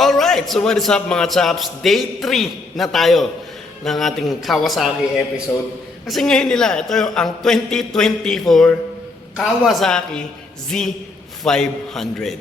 Alright, so what is up mga chaps? Day 3 na tayo ng ating Kawasaki episode. Kasi ngayon nila, ito yung ang 2024 Kawasaki Z500.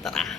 Tara!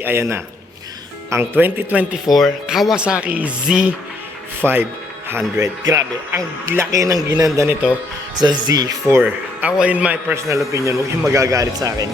Ayan na. Ang 2024 Kawasaki Z500. Grabe, ang laki ng ginanda nito sa Z4. Ako in my personal opinion, huwag yung magagalit sa akin.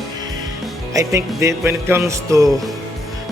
I think that when it comes to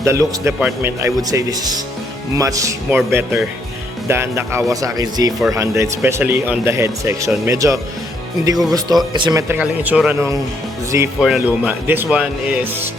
the looks department, I would say this is much more better than the Kawasaki Z400, especially on the head section. Medyo hindi ko gusto asymmetrical yung itsura ng Z4 na luma. This one is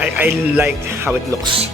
I, I like how it looks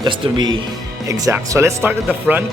just to be exact. So let's start at the front.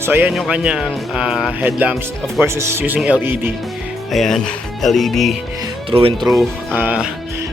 So ayan yung kanyang uh, headlamps. Of course, it's using LED. Ayan, LED through and through. Uh,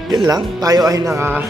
yun lang, tayo ay naka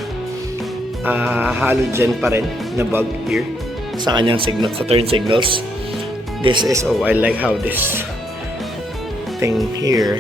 uh, halogen pa rin na bulb here sa kanyang signal, sa turn signals. This is, oh, I like how this thing here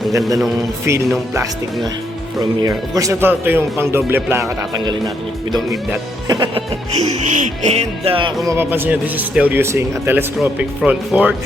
ang ganda nung feel nung plastic na from here. Of course, ito, ito yung pang doble plaka. Tatanggalin natin yun. We don't need that. And uh, kung mapapansin nyo, this is still using a telescopic front fork.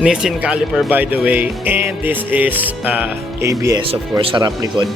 Nissin caliper by the way. And this is uh, ABS of course, harap likod.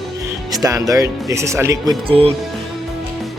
Standard. This is a liquid cooled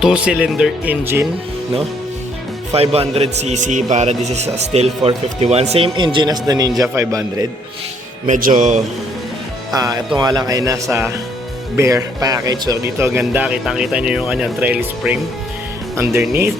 two-cylinder engine. No? 500cc para this is a still 451. Same engine as the Ninja 500. Medyo ah ito nga lang ay nasa bare package. So dito ganda, kitang-kita nyo yung kanyang trellis spring underneath.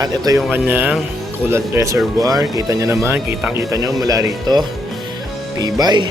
At ito yung kanyang coolant reservoir. Kita nyo naman, kitang-kita nyo mula rito. Tibay.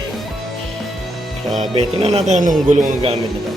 Grabe, tingnan natin anong gulong ang gamit nito.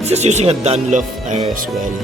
This is using a Dunlop tire as well.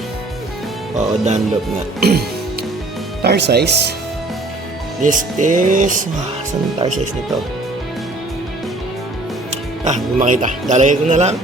Oo, Dunlop nga. tire size. This is... Ah, saan ang size nito? Ah, hindi makita. Dalagay ko na lang.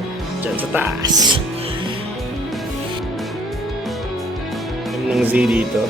Diyan sa taas. ng Z dito.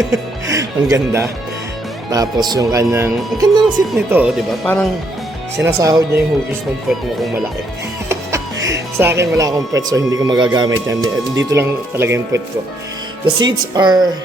ang ganda. Tapos yung kanyang... Ang ganda ng seat nito, oh, di ba? Parang sinasahod niya yung hugis ng puwet mo kung malaki. sa akin, wala akong puwet so hindi ko magagamit yan. Dito lang talaga yung puwet ko. The seats are...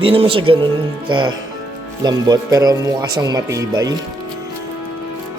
Di naman siya ganun ka lambot pero mukha siyang matibay.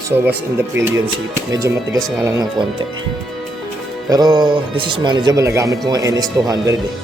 So was in the pillion seat. Medyo matigas nga lang ng konti. Pero this is manageable. Nagamit ko ng NS200 eh.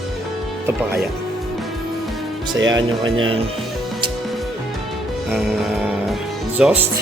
Ito pa kaya. Sayaan yung kanyang ah, exhaust.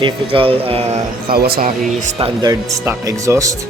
Typical ah, Kawasaki standard stock exhaust.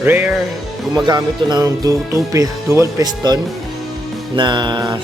Rare, gumagamit to ng du- two dual piston na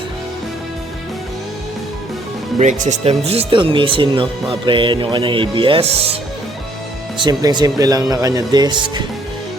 brake system. This is still Nissin, no? Mga yung kanyang ABS. Simpleng-simple lang na kanya disc.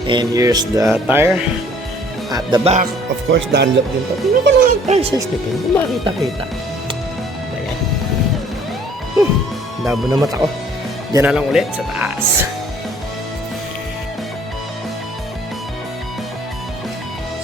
And here's the tire. At the back, of course, Dunlop din to. Tingnan ko lang ang tire Ken. Kung makita-kita. Ayan. Hmm, labo na mata ko. Diyan na lang ulit sa taas.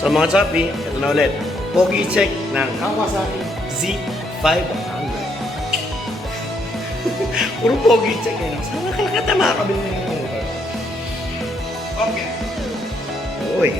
So mga chapi, ito na ulit. Pogi check ng Kawasaki Z500. Puro pogi check eh. Sana kalakata makakabili na yung motor. Okay. Uy.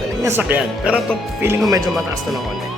Galing na sakyan. Pero to, feeling ko medyo mataas to ng konti.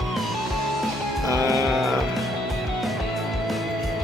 Ah...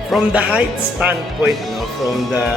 from the height standpoint, no, from the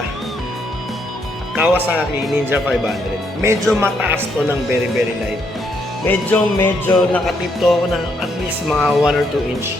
Kawasaki Ninja 500, medyo mataas to ng very very light. Medyo, medyo nakatipto ako ng at least mga 1 or 2 inch.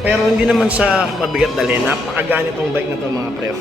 Pero hindi naman siya mabigat dali. Napakagaan itong bike na to mga preo.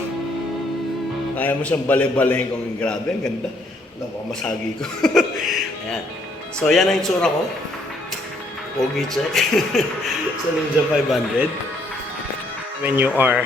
Kaya mo siyang bale-bale kung grabe. Ang ganda. Naku, masagi ko. Ayan. So, yan ang itsura ko. Pogi check. sa Ninja 500. When you are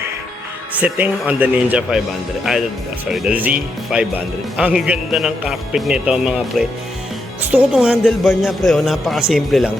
sitting on the Ninja 500. Ay, sorry, the Z500. Ang ganda ng cockpit nito mga pre. Gusto ko tong handlebar niya pre, oh, napakasimple lang.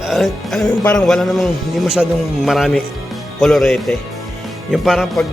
Ah, alam mo, parang wala namang, hindi masyadong marami kolorete. Yung parang pag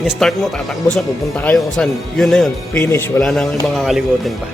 ni-start mo, tatakbo sa, pupunta kayo kung saan, yun na yun, finish, wala nang ibang kakalikutin pa.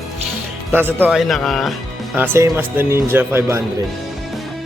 Tapos ito ay naka, ah, same as the Ninja 500.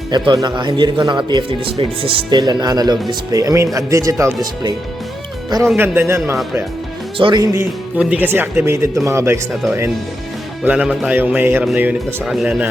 Ito, naka, hindi rin to naka TFT display. This is still an analog display. I mean, a digital display. Pero ang ganda niyan mga pre. ah. Sorry, hindi, hindi kasi activated to mga bikes na to. And wala naman tayong mahihiram na unit na sa kanila na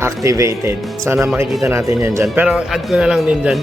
activated. Sana makikita natin yan dyan. Pero add ko na lang din dyan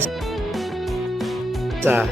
sa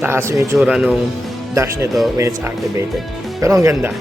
taas yung itsura nung dash nito when it's activated. Pero ang ganda.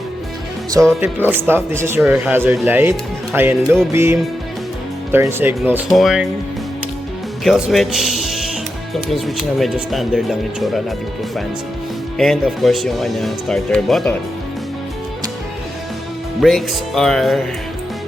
So, typical stuff. This is your hazard light, high and low beam, turn signals horn, kill switch. Yung kill switch na medyo standard lang yung tsura, nothing too fancy. And of course, yung kanyang starter button. Brakes are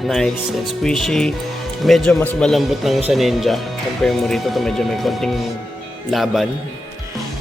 nice and squishy. Medyo mas malambot lang sa Ninja. Compare mo rito to medyo may konting laban.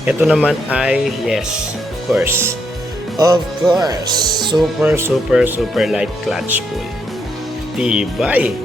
Ito naman ay, yes, of course. Of course, super, super, super light clutch pull. Tibay.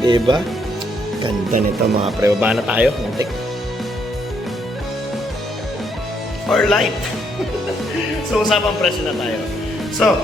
Diba? Ganda nito mga pre. Baba na tayo. Muntik. Or light. so, usapang presyo na tayo. So,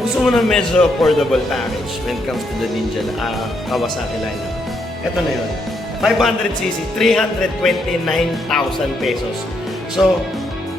gusto mo ng medyo affordable package when it comes to the Ninja uh, Kawasaki lineup, ito na yun. 500cc, 329,000 pesos. So,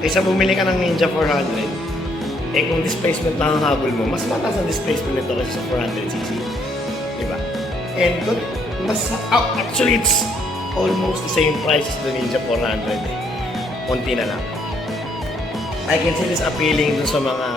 kaysa bumili ka ng Ninja 400, eh kung displacement lang ang habol mo, mas mataas ang displacement nito kaysa sa 400cc. Diba? And good, mas, oh, actually it's almost the same price as the Ninja 400 eh. Konti na lang. I can see this appealing dun sa mga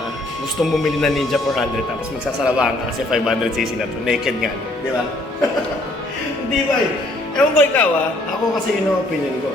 gustong bumili ng Ninja 400 tapos magsasarabahan ka kasi 500cc na to. Naked nga. Di ba? Hindi ba eh. Ewan ko ikaw ah. Ako kasi yun ang opinion ko.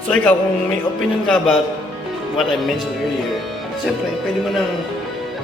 So ikaw, kung may opinion ka about what I mentioned earlier, siyempre, pwede mo nang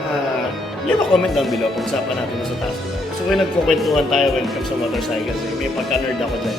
ah, leave a comment down below kung usapan natin sa taas ko. So kung nagkukwentuhan tayo when it comes to motorcycles, eh, may pagka-nerd ako dyan.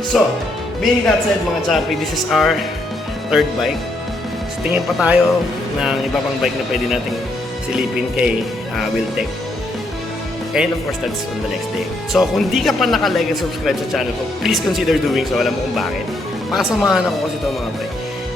So, being that said mga chapi, this is our third bike. So, tingin pa tayo ng iba pang bike na pwede nating silipin kay uh, Wiltec. And of course, that's on the next day. So, kung di ka pa nakalike and subscribe sa channel ko, please consider doing so. Alam mo kung bakit. Pakasamahan ako kasi ito mga pre.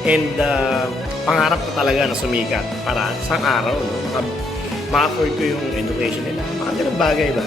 And uh, pangarap ko talaga na sumikat para sa araw, no? Maka- ma-afford ko yung education nila. Mga ganun bagay ba?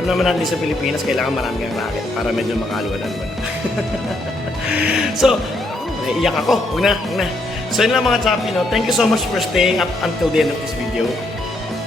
Alam naman natin sa Pilipinas, kailangan marami kang racket para medyo makaluwanan mo na. so, naiiyak ako. Huwag na, huwag na. So yun lang mga chapi, no? Thank you so much for staying up until the end of this video.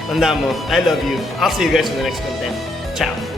Tanda mo, I love you. I'll see you guys in the next content. Ciao!